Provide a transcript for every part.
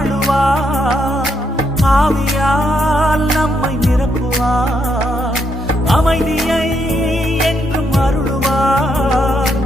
ஆளுவா ஆவியால் நம்மை நிரப்புவா. அமைதியை என்றும் அருளுவார்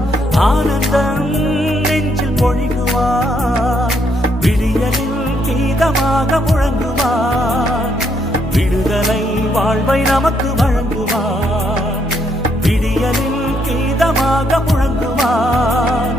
ஆனந்தம் நெஞ்சில் பொழிகுவார் விழியலில் கீதமாக முழங்குவார் விடுதலை வாழ்வை நமக்கு வழங்குவார் விடியலில் கீதமாக முழங்குவார்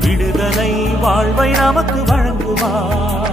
விடுதலை வாழ்வை நமக்கு வழங்குவார்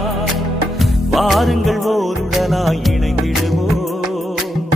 வாருங்கள் ஓருடலாய் இணைந்திடுவோம்.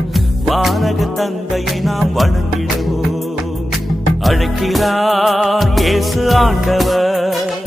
வானக தந்தையை நாம் வணங்கிடுவோம். அழைக்கிறார் இயேசு ஆண்டவர்.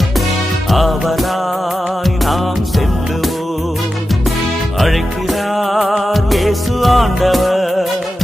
அவராய் நாம் செல்லுவோம். அழைக்கிறார் இயேசு ஆண்டவர்.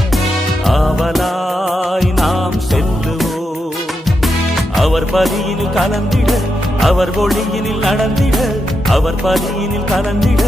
ஆவலாய் நாம் செல்லுவோம். அவர் பலியில் கலந்திட அவர் ஒளியினில் நடந்திட அவர் பதியினில் கலந்திட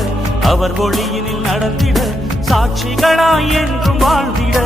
அவர் ஒளியினில் நடந்திட சாட்சிகளாய் என்றும் வாழ்ந்திட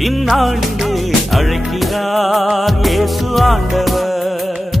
இந்நாளிலே அழைக்கிறார் இயேசு ஆண்டவர்.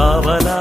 ஆவலா